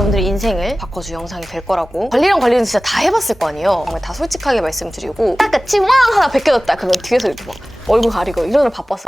여러분들의 인생을 바꿔줄 영상이 될 거라고. 관리랑 관리는 진짜 다 해봤을 거 아니에요. 정말 다 솔직하게 말씀드리고. 딱 치왕 하나 벗겨졌다. 그러면 뒤에서 이렇게 막 얼굴 가리고 이러느라 바빴어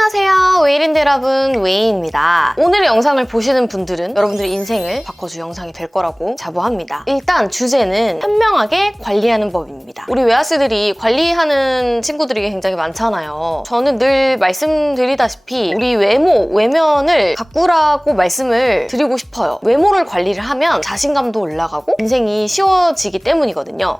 안녕하세요. 웨이린드 여러분 웨이입니다. 오늘의 영상을 보시는 분들은 여러분들의 인생을 바꿔줄 영상이 될 거라고 자부합니다. 일단 주제는 현명하게 관리하는 법입니다. 우리 웨하스들이 관리하는 친구들이 굉장히 많잖아요. 저는 늘 말씀드리다시피 우리 외모, 외면을 가꾸라고 말씀을 드리고 싶어요. 외모를 관리를 하면 자신감도 올라가고 인생이 쉬워지기 때문이거든요.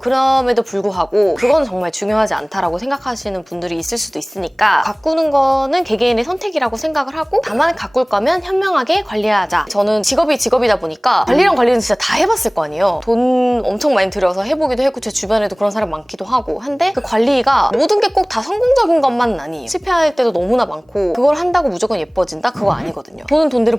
그럼에도 불구하고 그건 정말 중요하지 않다라고 생각하시는 분들이 있을 수도 있으니까 가꾸는 거는 개개인의 선택이라고 생각을 하고 다만 가꿀 거면 현명하게 관리하자. 저는 직업이 직업이다 보니까 관리랑 관리는 진짜 다 해봤을 거 아니에요. 돈 엄청 많이 들여서 해보기도 했고 제 주변에도 그런 사람 많기도 하고 한데 그 관리가 모든 게 꼭 다 성공적인 것만은 아니에요. 실패할 때도 너무나 많고 그걸 한다고 무조건 예뻐진다? 그거 아니거든요. 돈은 돈대로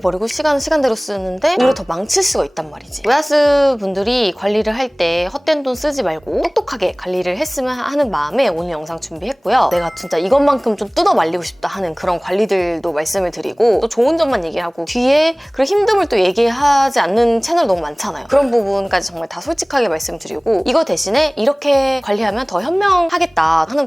버리고 시간은 시간대로 쓰는데 오히려 더 망칠 수가 있단 말이지. 웨하스 분들이 관리를 할 때 헛된 돈 쓰지 말고 똑똑하게 관리를 했으면 하는 마음에 오늘 영상 준비했고요. 내가 진짜 이것만큼 좀 뜯어 말리고 싶다 하는 그런 관리들도 말씀을 드리고 또 좋은 점만 얘기하고 뒤에 그 힘듦을 또 얘기하지 않는 채널 너무 많잖아요. 그런 부분까지 정말 다 솔직하게 말씀드리고 이거 대신에 이렇게 관리하면 더 현명하겠다 하는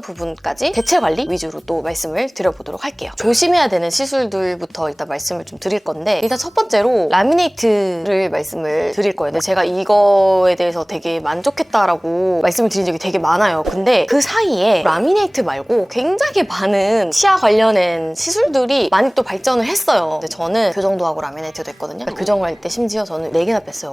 부분까지 대체 관리 위주로 또 말씀을 드려보도록 할게요. 조심해야 되는 시술들부터 일단 말씀을 좀 드릴 건데 일단 첫 번째로 라미네이트를 말씀을 드릴 거예요. 제가 이거에 대해서 되게 만족했다라고 말씀을 드린 적이 되게 많아요. 근데 그 사이에 라미네이트 말고 굉장히 많은 치아 관련된 시술들이 많이 또 발전을 했어요. 근데 저는 교정도 하고 라미네이트도 했거든요. 교정을 할 때 심지어 저는 4개나 뺐어요,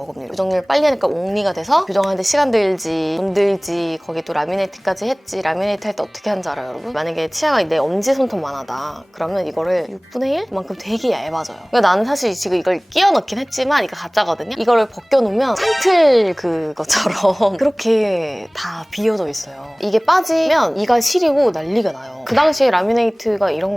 어금니를. 교정을 빨리 하니까 옥니가 돼서 교정하는데 시간 들지, 돈 들지, 거기 또 라미네이트까지 했지. 라미네이트 할 때 어떻게 하는지 알아요, 여러분? 만약에 치아가 내 엄지 손톱만 하다. 그러면 이거를 6분의 1만큼 되게 얇아져요. 그러니까 나는 사실 지금 이걸 끼워 넣긴 했지만 이거 가짜거든요. 이거를 벗겨놓으면 상틀 그것처럼 그렇게 다 비어져 있어요. 이게 빠지면 이가 시리고 난리가 나요. 그 당시에 라미네이트가 이런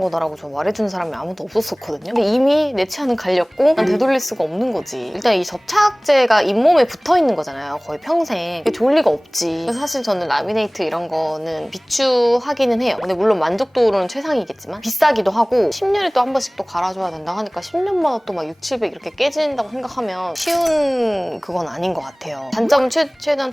거다라고 좀 말해주는 사람이 아무도 없었었거든요. 근데 이미 내 치아는 갈렸고 난 되돌릴 수가 없는 거지. 일단 이 접착제가 잇몸에 붙어 있는 거잖아요. 거의 평생. 이게 좋을 리가 없지. 그래서 사실 저는 라미네이트 이런 거는 비추하기는 해요. 근데 물론 만족도로는 최상이겠지만 비싸기도 하고 10년에 또 한 번씩 또 갈아줘야 된다 하니까 10년마다 또 막 6, 700 이렇게 깨진다고 생각하면 쉬운 그건 아닌 것 같아요. 단점 최, 최대한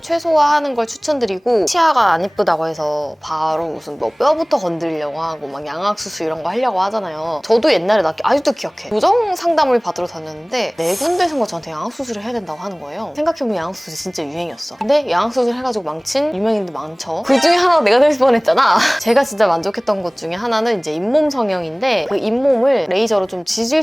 최소화하는 걸 추천드리고 치아가 안 이쁘다고 해서 바로 무슨 뭐 뼈부터 건드리려고 하고 막 양악수술 이런 거 하려고 하잖아요. 저도 옛날에 나 아직도 기억해. 교정 상담을 받으러 다녔는데 네 군데선가 저한테 양악수술을 해야 된다고 하는 거예요. 생각해보면 양악수술이 진짜 유행이었어. 근데 양악수술 해가지고 망친 유명인들 많죠. 그 중에 하나가 내가 될 뻔했잖아. 제가 진짜 만족했던 것 중에 하나는 이제 잇몸 성형인데 그 잇몸을 레이저로 좀 지질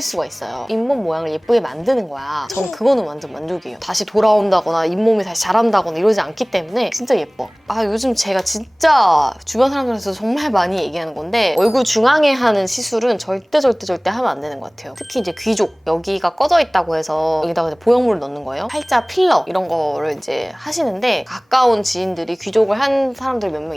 수가 있어요. 잇몸 모양을 예쁘게 만드는 거야. 전 그거는 완전 만족이에요. 다시 돌아온다거나 잇몸이 다시 자란다거나 이러지 않기 때문에 진짜 예뻐. 아 요즘 제가 진짜 주변 사람들한테서 정말 많이 얘기하는 건데 얼굴 중앙에 하는 시술은 절대 절대 절대 하면 안 되는 것 같아요. 특히 이제 귀족 여기가 꺼져 있다고 해서 여기다가 이제 보형물을 넣는 거예요. 팔자 필러 이런 거를 이제 하시는데 가까운 지인들이 귀족을 한 사람들이 몇명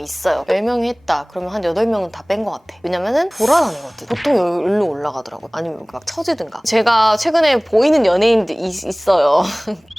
있어요. 10명이 했다. 그러면 한 8명은 다 뺀 것 같아. 왜냐면은 돌아다니거든. 보통 여기로 올라가더라고. 아니면 막 처지든가. 제가 최근에 보이는 연예인들 있, 있어요.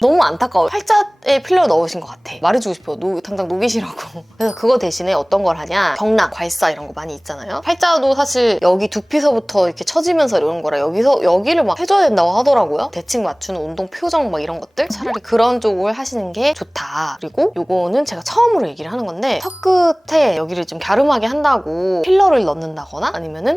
너무 안타까워. 팔자에 필러 넣으신 것 같아. 말해주고 싶어. 노, 당장 녹이시라고. 그래서 그거 대신에 어떤 걸 하냐. 경락, 괄사 이런 거 많이 있잖아요. 팔자도 사실 여기 두피서부터 이렇게 처지면서 이런 거라 여기서 여기를 막 해줘야 된다고 하더라고요. 대칭 맞추는 운동 표정 막 이런 것들. 차라리 그런 쪽을 하시는 게 좋다. 그리고 요거는 제가 처음으로 얘기를 하는 건데 턱 끝에 여기를 좀 갸름하게 한다고 필러를 넣는다거나 아니면은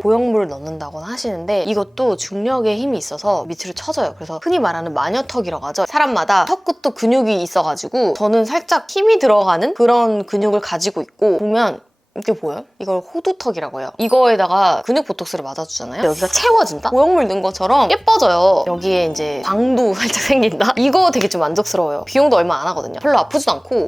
보형물을 넣는다거나 하시는데 이것도 중력의 힘이 있어서 밑으로 쳐져요. 그래서 흔히 말하는 마녀턱이라고 하죠. 사람마다 턱 끝도 근육이 있어가지고 저는 살짝 힘이 들어가는 그런 근육을 가지고 있고 보면 이게 보여요? 이걸 호두턱이라고 해요. 이거에다가 근육 보톡스를 맞아주잖아요. 여기가 채워진다? 보형물 넣은 것처럼 예뻐져요. 여기에 이제 광도 살짝 생긴다? 이거 되게 좀 만족스러워요. 비용도 얼마 안 하거든요. 별로 아프지도 않고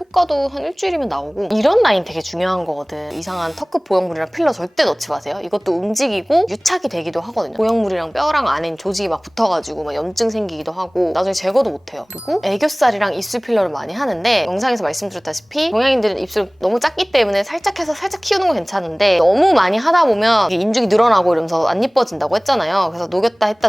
효과도 한 일주일이면 나오고 이런 라인 되게 중요한 거거든. 이상한 턱끝 보형물이랑 필러 절대 넣지 마세요. 이것도 움직이고 유착이 되기도 하거든요. 보형물이랑 뼈랑 안에 조직이 막 붙어가지고 막 염증 생기기도 하고 나중에 제거도 못해요. 그리고 애교살이랑 입술 필러를 많이 하는데 영상에서 말씀드렸다시피 동양인들은 입술 너무 작기 때문에 살짝 해서 살짝 살짝 키우는 건 괜찮은데 너무 많이 하다 보면 인중이 늘어나고 이러면서 안 이뻐진다고 했잖아요. 그래서 녹였다 했다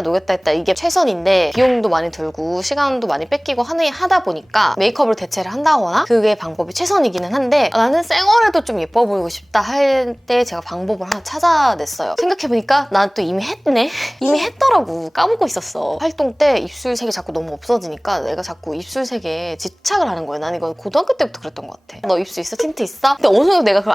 녹였다 했다 이게 최선인데 비용도 많이 들고 시간도 많이 뺏기고 하는 하다 보니까 메이크업을 대체를 한다거나 그게 방법이 최선이기는 한데 나는 쌩얼에도 좀 예뻐 보이고 싶다 할 때 제가 방법을 하나 찾아냈어요. 생각해보니까 난 또 이미 했네? 이미 했더라고. 까먹고 있었어. 활동 때 입술색이 자꾸 너무 없어지니까 내가 자꾸 입술색에 집착을 하는 거야. 난 이거 고등학교 때부터 그랬던 것 같아. 너 입술 있어? 틴트 있어? 근데 어느 정도 내가 그걸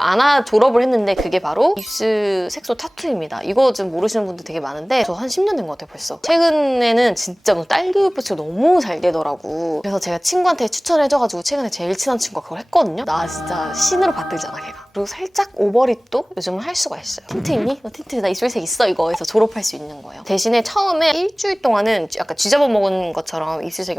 안아 졸업을 했는데 그게 바로 입술 색소 타투입니다. 이거 좀 모르시는 분들 되게 많은데 저 한 10년 된 것 같아요 벌써. 최근에는 진짜 뭐 딸기빛이 너무 잘 되더라고. 그래서 제가 친구한테 추천해줘가지고 최근에 제일 친한 친구가 그걸 했거든요. 나 진짜 신으로 받들잖아 걔가. 그리고 살짝 오버립도 요즘은 할 수가 있어요. 틴트 있니? 너 틴트 나 입술색 있어 이거 해서 졸업할 수 있는 거예요. 대신에 처음에 일주일 동안은 약간 쥐잡아 먹은 것처럼 입술색이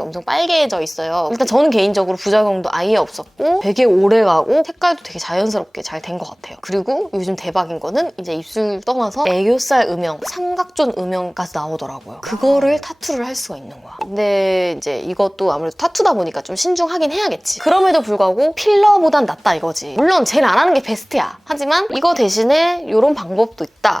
엄청 빨개져 있어요. 일단 저는 개인적으로 부작용도 아예 없었고 되게 오래 가고 색깔도 되게 자연스럽게 잘 된 것 같아요. 그리고 요즘 대박인 거는 이제 입술 떠나서 애교살 음영, 삼각존 음영까지 나오더라고요. 그거를 타투를 할 수가 있는 거야. 근데 이제 이것도 아무래도 타투다 보니까 좀 신중하긴 해야겠지. 그럼에도 불구하고 필러보단 낫다 이거지. 물론 제일 안 하는 게 베스트야. 하지만 이거 대신에 이런 방법도 있다.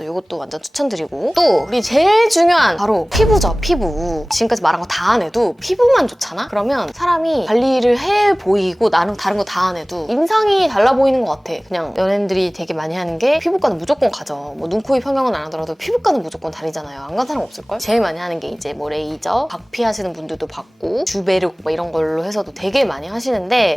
이것도 완전 추천드리고 또 우리 제일 중요한 바로 피부죠. 피부. 지금까지 말한 거 다 안 해도 피부만 좋잖아? 그러면 사람이 관리를 해 보이고 나는 다른 거 다 안 해도 인상이 달라 보이는 것 같아. 그냥 연 예인들이 되게 많이 하는 게 피부과는 무조건 가죠. 뭐 눈, 코, 입 평형은 안 하더라도 피부과는 무조건 다니잖아요. 안 간 사람 없을걸? 제일 많이 하는 게 이제 뭐 레이저, 박피 하시는 분들도 받고 주베륵 뭐 이런 걸로 해서도 되게 많이 하시는데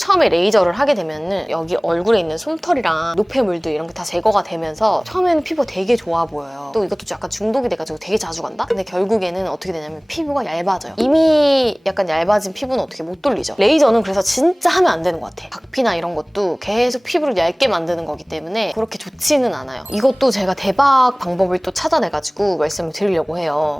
처음에 레이저를 하게 되면은 여기 얼굴에 있는 솜털이랑 노폐물들 이런 게 다 제거가 되면서 처음에는 피부가 되게 좋아 보여요. 또 이것도 약간 중독이 돼가지고 되게 자주 간다? 근데 결국에는 어떻게 되냐면 피부가 얇아져요. 이미 약간 얇아진 피부는 어떻게 못 돌리죠. 레이저는 그래서 진짜 하면 안 되는 것 같아. 박피나 이런 것도 계속 피부를 얇게 만드는 거기 때문에 그렇게 좋지는 않아요. 이것도 제가 대박 방법을 또 찾아내가지고 말씀을 드리려고 해요.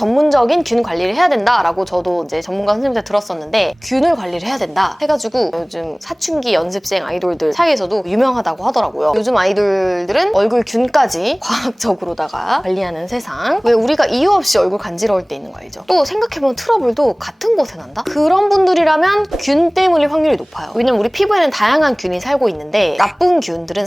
전문적인 균 관리를 해야 된다라고 저도 이제 전문가 선생님한테 들었었는데 균을 관리를 해야 된다 해가지고 요즘 사춘기 연습생 아이돌들 사이에서도 유명하다고 하더라고요. 요즘 아이돌들은 얼굴 균까지 과학적으로다가 관리하는 세상. 왜 우리가 이유 없이 얼굴 간지러울 때 있는 거 알죠? 또 생각해보면 트러블도 같은 곳에 난다? 그런 분들이라면 균 때문일 확률이 높아요. 왜냐면 우리 피부에는 다양한 균이 살고 있는데 나쁜 균들은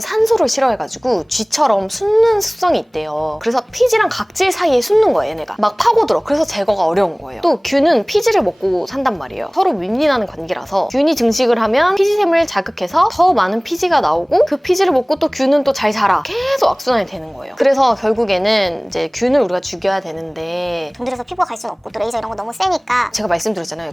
산소를 싫어해가지고 쥐처럼 숨는 습성이 있대요. 그래서 피지랑 각질 사이에 숨는 거예요, 얘네가. 막 파고들어. 그래서 제거가 어려운 거예요. 또 균은 피지를 먹고 산단 말이에요. 서로 윈윈하는 관계라서 균이 증식을 하면 피지샘을 자극해서 더 많은 피지가 나오고 그 피지를 먹고 또 균은 또 잘 자라. 계속 악순환이 되는 거예요. 그래서 결국에는 이제 균을 우리가 죽여야 되는데 돈들여서 피부가 갈 수는 없고 또 레이저 이런 거 너무 세니까 제가 말씀드렸잖아요.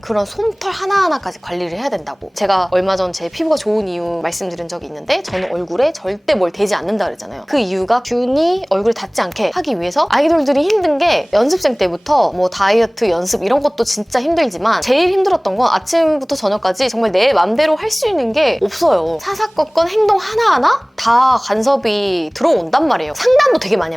그런 솜털 하나하나까지 관리를 해야 된다고. 제가 얼마 전 제 피부가 좋은 이유 말씀드린 적이 있는데 저는 얼굴에 절대 뭘 대지 않는다 그랬잖아요. 그 이유가 균이 얼굴에 닿지 않게 하기 위해서 아이돌들이 힘든 게 연습생 때부터 뭐 다이어트 연습 이런 것도 진짜 힘들지만 제일 힘들었던 건 아침부터 저녁까지 정말 내 맘대로 할 수 있는 게 없어요. 사사건건 행동 하나하나 다 간섭이 들어온단 말이에요. 상담도 되게 많이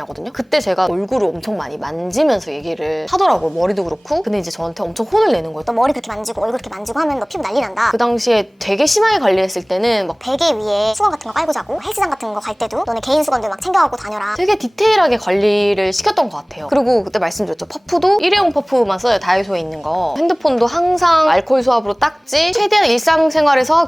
하거든요. 그때 제가 얼굴을 엄청 많이 만지면서 얘기를 하더라고요. 머리도 그렇고. 근데 이제 저한테 엄청 혼을 내는 거예요. 너 머리 그렇게 만지고 얼굴 그렇게 만지고 하면 너 피부 난리 난다 그 당시에 되게 심하게 관리했을 때는 막 베개 위에 수건 같은 거 깔고 자고 헬스장 같은 거 갈 때도 너네 개인 수건들 막 챙겨가고 다녀라 되게 디테일하게 관리를 시켰던 것 같아요. 그리고 그때 말씀드렸죠. 퍼프도 일회용 퍼프만 써요. 다이소에 있는 거. 핸드폰도 항상 알코올 수압으로 닦지. 최대한 일상생활에서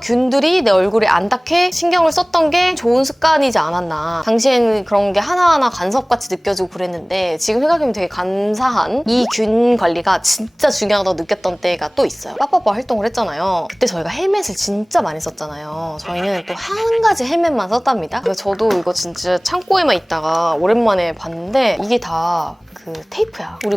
균들이 내 얼굴에 안 닿게 신경을 썼던 게 좋은 습관이지 않았나. 당시에는 그런 게 하나하나 간섭같이 느껴지고 그랬는데 지금 생각해보면 되게 감사한 이 균 관리가 진짜 중요하다고 느꼈던 때가 또 있어요. 빠빠빠 활동을 했잖아요. 그때 저희가 헬멧을 진짜 많이 썼잖아요. 저희는 또 한 가지 헬멧만 썼답니다. 저도 이거 진짜 창고에만 있다가 오랜만에 봤는데 이게 다 그 테이프야. 우리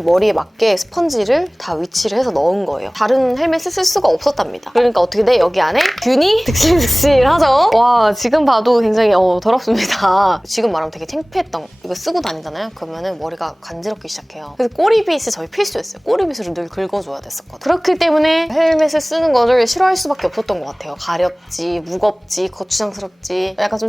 머리에 맞게 스펀지를 다 위치를 해서 넣은 거예요. 다른 헬멧을 쓸 수가 없었답니다. 그러니까 어떻게 돼? 여기 안에 균이 득실득실하죠? 와 지금 봐도 굉장히 어, 더럽습니다. 지금 말하면 되게 창피했던 이거 쓰고 다니잖아요. 그러면은 머리가 간지럽기 시작해요. 그래서 꼬리빗이 저희 필수였어요. 꼬리빗으로 늘 긁어줘야 됐었거든요. 그렇기 때문에 헬멧을 쓰는 거를 싫어할 수밖에 없었던 것 같아요. 가렵지, 무겁지, 거추장스럽지, 약간 좀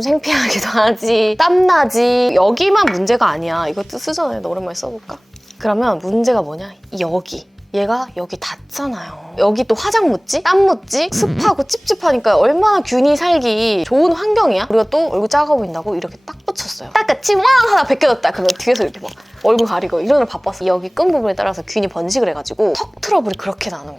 창피하기도 하지, 땀나지. 여기만 문제가 아니야. 이것도 쓰잖아요. 너 오랜만에 써 볼까? 그러면 문제가 뭐냐? 여기. 얘가 여기 닿잖아요. 여기 또 화장 묻지? 땀 묻지? 습하고 찝찝하니까 얼마나 균이 살기 좋은 환경이야? 우리가 또 얼굴 작아 보인다고 이렇게 딱 붙였어요. 딱 같이 왕 하나 벗겨졌다. 그러면 뒤에서 이렇게 막 얼굴 가리고 이러느라 바빴어. 여기 끈 부분에 따라서 균이 번식을 해가지고 턱 트러블이 그렇게 나는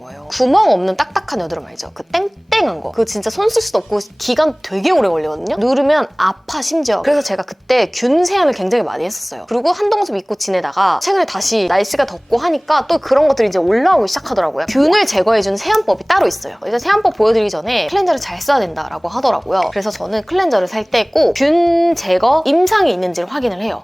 거예요. 구멍 없는 딱딱한 여드름 알죠? 그 땡땡한 거. 그 진짜 손 쓸 수도 없고 기간 되게 오래 걸리거든요. 누르면 아파 심지어. 그래서 제가 그때 균 세안을 굉장히 많이 했었어요. 그리고 한동수 믿고 지내다가 최근에 다시 날씨가 덥고 하니까 또 그런 것들이 이제 올라오기 시작하더라고요. 균을 제거해주는 세안법이 따로 있어요. 일단 세안법 보여드리기 전에 클렌저를 잘 써야 된다라고 하더라고요. 그래서 저는 클렌저를 살 때 꼭 균 제거 임상이 있는지를 확인을 해요.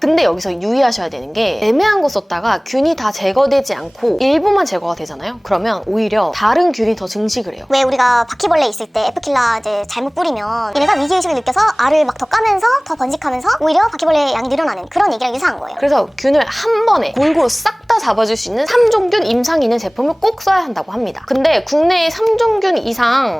근데 여기서 유의하셔야 되는 게 애매한 거 썼다가 균이 다 제거되지 않고 일부만 제거가 되잖아요. 그러면 오히려 다른 균이 더 증식을 해요. 왜 우리가 바퀴벌레 있을 때 에프킬라 이제 잘못 뿌리면 얘네가 위기의식을 느껴서 알을 막 더 까면서 더 번식하면서 오히려 바퀴벌레 양이 늘어나는 그런 얘기랑 유사한 거예요. 그래서 균을 한 번에 골고루 싹 다 잡아줄 수 있는 3종균 임상이 있는 제품을 꼭 써야 한다고 합니다. 근데 국내에 3종균 이상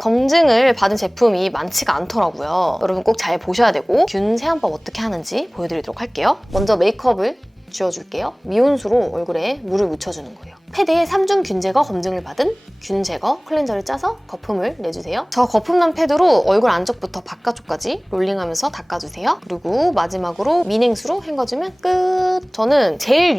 검증을 받은 제품이 많지가 않더라고요. 여러분 꼭 잘 보셔야 되고 균 세안법 어떻게 하는지 보여드리도록 할게요. 먼저 메이크업을 지워줄게요. 미온수로 얼굴에 물을 묻혀주는 거예요. 패드에 3중 균 제거 검증을 받은 균 제거 클렌저를 짜서 거품을 내주세요. 저 거품 난 패드로 얼굴 안쪽부터 바깥쪽까지 롤링하면서 닦아주세요. 그리고 마지막으로 미냉수로 헹궈주면 끝! 저는 제일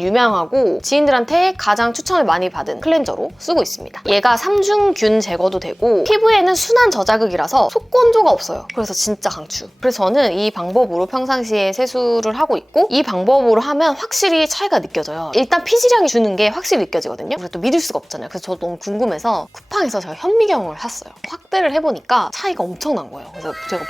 유명하고 지인들한테 가장 추천을 많이 받은 클렌저로 쓰고 있습니다. 얘가 3중 균 제거도 되고 피부에는 순한 저자극이라서 속건조가 없어요. 그래서 진짜 강추. 그래서 저는 이 방법으로 평상시에 세수를 하고 있고 이 방법으로 하면 확실히 차이가 느껴져요. 일단 피지량이 주는 게 확실히 느껴지거든요. 우리가 또 믿을 수가 없잖아요. 그래서 저도 너무 궁금해서 쿠팡에서 제가 현미경을 샀어요. 확대를 해보니까 차이가 엄청난 거예요. 그래서 제가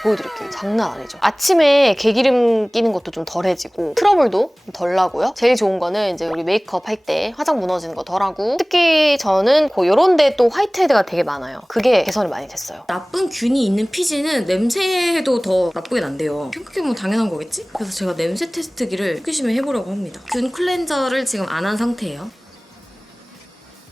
보여드릴게요. 장난 아니죠. 아침에 개기름 끼는 것도 좀 덜해지고 트러블도 좀덜 나고요. 제일 좋은 거는 이제 우리 메이크업 할 때 화장 무너지는 거 덜하고 특히 저는 그 이런 데 또 화이트헤드가 되게 많아요. 그게 개선이 많이 됐어요. 나쁜 균이 있는 피지는 냄새도 더 나쁘게 난대요. 생각해보면 당연한 거겠지? 그래서 제가 냄새 테스트기를 호기심에 해보려고 합니다. 균 클렌저를 지금 안 한 상태예요.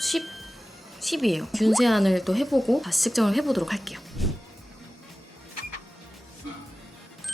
10, 10이에요. 균 세안을 또 해보고 다시 측정을 해보도록 할게요.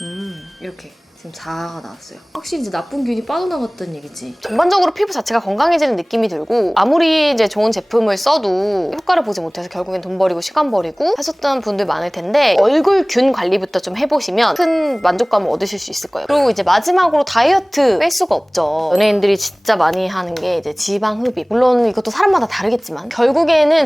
음, 이렇게. 지금 4가 나왔어요. 확실히 이제 나쁜 균이 빠져나갔다는 얘기지. 전반적으로 피부 자체가 건강해지는 느낌이 들고 아무리 이제 좋은 제품을 써도 효과를 보지 못해서 결국엔 돈 버리고 시간 버리고 하셨던 분들 많을 텐데 얼굴 균 관리부터 좀 해보시면 큰 만족감을 얻으실 수 있을 거예요. 그리고 이제 마지막으로 다이어트 뺄 수가 없죠. 연예인들이 진짜 많이 하는 게 이제 지방 흡입. 물론 이것도 사람마다 다르겠지만 결국에는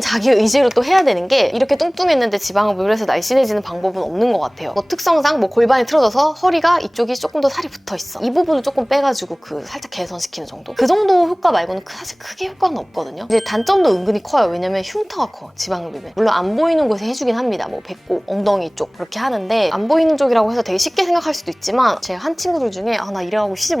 자기 의지로 또 해야 되는 게 이렇게 뚱뚱했는데 지방 흡입을 해서 날씬해지는 방법은 없는 것 같아요. 뭐 특성상 뭐 골반이 틀어져서 허리가 이쪽이 조금 더 살이 붙어 있어. 이 부분을 조금 빼가지고 그 살짝 개선시키는 정도. 그 정도 효과 말고는 크- 사실 크게 효과는 없거든요. 이제 단점도 은근히 커요. 왜냐면 흉터가 커. 지방 흡입은. 물론 안 보이는 곳에 해주긴 합니다. 뭐 배꼽, 엉덩이 쪽 그렇게 하는데 안 보이는 쪽이라고 해서 되게 쉽게 생각할 수도 있지만 제가 한 친구들 중에 아 나 이래가고 시집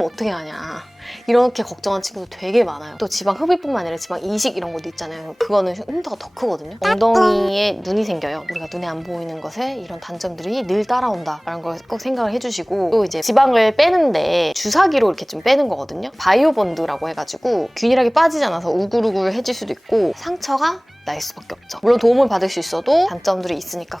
어떻게 하냐. 이렇게 걱정한 친구도 되게 많아요. 또 지방 흡입뿐만 아니라 지방 이식 이런 것도 있잖아요. 그거는 흉터가 더 크거든요. 엉덩이에 눈이 생겨요. 우리가 눈에 안 보이는 것에 이런 단점들이 늘 따라온다라는 걸 꼭 생각을 해주시고 또 이제 지방을 빼는데 주사기로 이렇게 좀 빼는 거거든요. 바이오본드라고 해가지고 균일하게 빠지지 않아서 우글우글 해질 수도 있고 상처가 날 수밖에 없죠. 물론 도움을 받을 수 있어도 단점들이 있으니까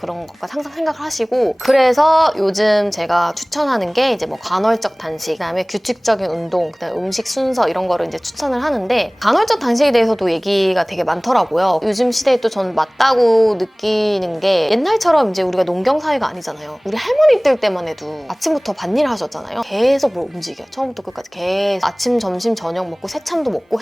그런 것과 항상 생각을 하시고 그래서 요즘 제가 추천하는 게 이제 뭐 간헐적 단식, 그다음에 규칙적인 운동, 그다음에 음식 순서 이런 거를 이제 추천을 하는데 간헐적 단식에 대해서도 얘기가 되게 많더라고요. 요즘 시대에 또 저는 맞다고 느끼는 게 옛날처럼 이제 우리가 농경 사회가 아니잖아요. 우리 할머니들 때만 해도 아침부터 밭일 하셨잖아요. 계속 뭘 움직여요. 처음부터 끝까지 계속 아침, 점심, 저녁 먹고 새참도 먹고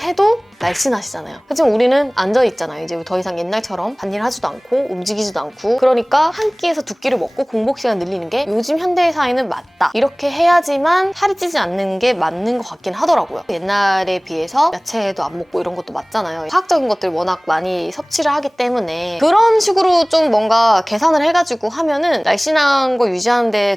해도 날씬하시잖아요. 하지만 우리는 앉아 있잖아요. 이제 더 이상 옛날처럼 밭일 하지도 않고 움직이지도 않고 그러니까 한 끼에서 두 끼를 먹고 공복 시간 늘리는 게 요즘 현대 사회는 맞다. 이렇게 해야지만 살이 찌지 않는 게 맞는 것 같긴 하더라고요. 옛날에 비해서 야채도 안 먹고 이런 것도 맞잖아요. 화학적인 것들 워낙 많이 섭취를 하기 때문에 그런 식으로 좀 뭔가 계산을 해가지고 하면은 날씬한 거 유지하는 데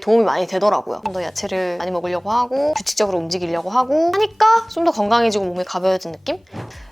도움이 많이 되더라고요. 좀 더 야채를 많이 먹으려고 하고 규칙적으로 움직이려고 하고 하니까 좀 더 건강해지고 몸이 가벼워진 느낌?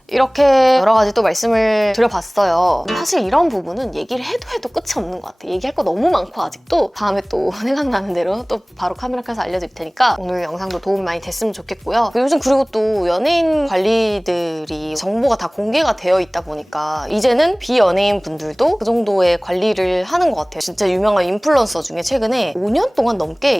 이렇게 여러 가지 또 말씀을 드려봤어요. 사실 이런 부분은 얘기를 해도 해도 끝이 없는 것 같아요. 얘기할 거 너무 많고 아직도 다음에 또 생각나는 대로 또 바로 카메라 켜서 알려드릴 테니까 오늘 영상도 도움이 많이 됐으면 좋겠고요. 요즘 그리고 또 연예인 관리들이 정보가 다 공개가 되어 있다 보니까 이제는 비연예인 분들도 그 정도의 관리를 하는 것 같아요. 진짜 유명한 인플루언서 중에 최근에 5년 동안 넘게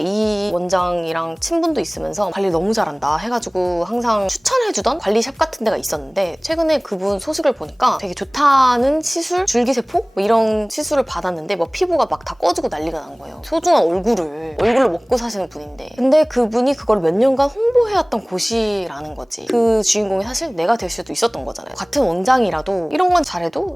이 원장이랑 친분도 있으면서 관리 너무 잘한다 해가지고 항상 추천해주던 관리샵 같은 데가 있었는데 최근에 그분 소식을 보니까 되게 좋다는 시술, 줄기세포 뭐 이런 시술을 받았는데 뭐 피부가 막 다 꺼지고 난리가 난 거예요. 소중한 얼굴을 얼굴로 먹고 사시는 분인데 근데 그분이 그걸 몇 년간 홍보해왔던 곳이라는 거지. 그 주인공이 사실 내가 될 수도 있었던 거잖아요. 같은 원장이라도 이런 건 잘해도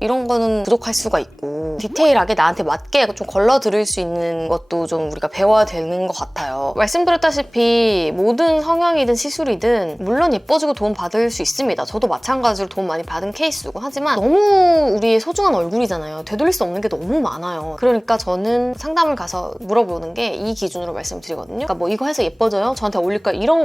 이런 거는 부족할 수가 있고 디테일하게 나한테 맞게 좀 걸러 들을 수 있는 것도 좀 우리가 배워야 되는 것 같아요. 말씀드렸다시피 모든 성형이든 시술이든 물론 예뻐지고 도움 받을 수 있습니다. 저도 마찬가지 로 도움 많이 받은 케이스고 하지만 너무 우리의 소중한 얼굴이잖아요. 되돌릴 수 없는 게 너무 많아요. 그러니까 저는 상담을 가서 물어보는 게 이 기준으로 말씀드리거든요. 그러니까 뭐 이거 해서 예뻐져요? 저한테 어울릴까요? 이런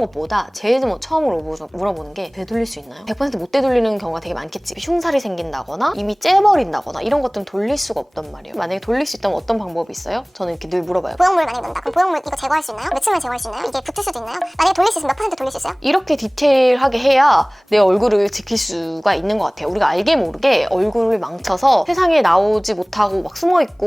것보다 제일 뭐 처음으로 물어- 물어보는 게 되돌릴 수 있나요? 100%못 되돌리는 경우가 되게 많겠지. 흉살이 생긴다거나 이미 째버린다거나 이런 것들은 돌릴 수가 없단 말이에요. 만약에 돌릴 수 있다면 어떤 방법이 있어요? 저는 이렇게 늘 물어봐요. 보형물 만약에 넣는다. 그럼 보형물 이거 제거할 수 있나요? 며칠만 제거할 수 있나요? 이게 붙을 수도 있나요? 만약에 돌릴 수 있으면 몇 퍼센트 돌릴 수 있어요? 이렇게 디테일하게 해야 내 얼굴을 지킬 수가 있는 것 같아요. 우리가 알게 모르게 얼굴을 망쳐서 세상에 나오지 못하고 막 숨어있고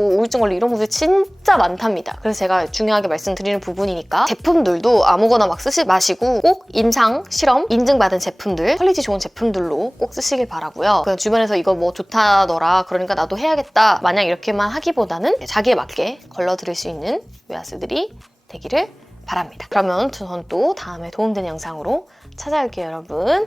우울증 걸리 이런 분들 진짜 많답니다. 그래서 제가 중요하게 말씀드리는 부분이니까 제품들도 아무거나 막 쓰지 마시고 꼭 임상, 실험, 인증받은 제품들, 퀄리티 좋은 제품들로 꼭 쓰시길 바라고요. 그냥 주변에서 이거 뭐 좋다더라 그러니까 나도 해야겠다 마냥 이렇게만 하기보다는 자기에 맞게 걸러드릴 수 있는 웨하스들이 되기를 바랍니다. 그러면 저는 또 다음에 도움되는 영상으로 찾아올게요, 여러분.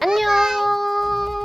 안녕!